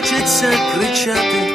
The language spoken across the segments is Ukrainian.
боїться кричати,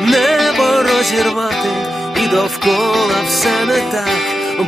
небо розірвати, і довкола все не так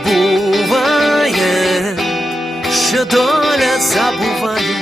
буває, що доля забуває,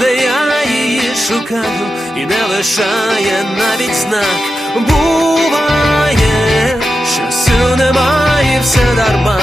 де я її шукаю, і не лишає навіть знак. Буває, що сил немає, все дарма.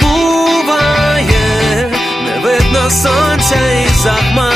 Буває, не видно сонця і захмар,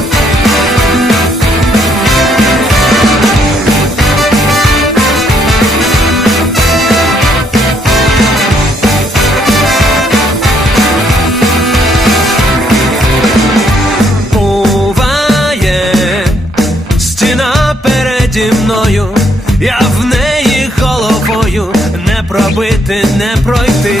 пробити, не пройти.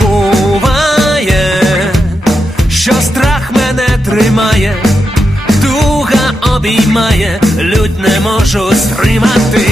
Буває, що страх мене тримає, дуга обіймає, людь не можу стримати.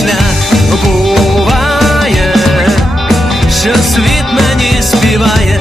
Шлях. Буває, що світ мені співає,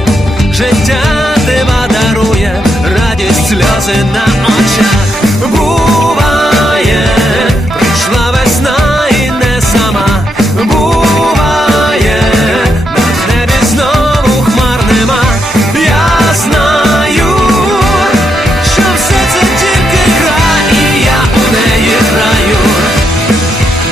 життя дива дарує, радість сльози на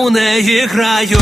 у неї граю.